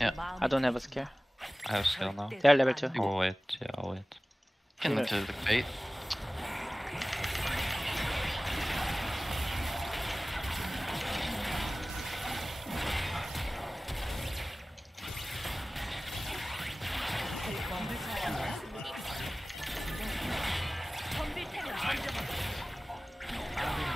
Yeah. I don't have a scare. I have skill now. They're level 2. Oh wait, yeah, I'll wait. Can into the bait.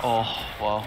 Oh, wow.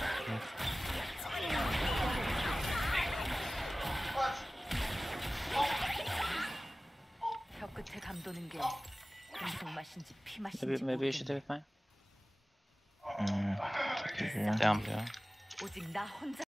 끝에 감도는 게 금속 맛인지 피 Maybe 맛인지 maybe you should 모르겠네. take fine. Mm, Damn. 오직 나 혼자